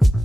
Bye.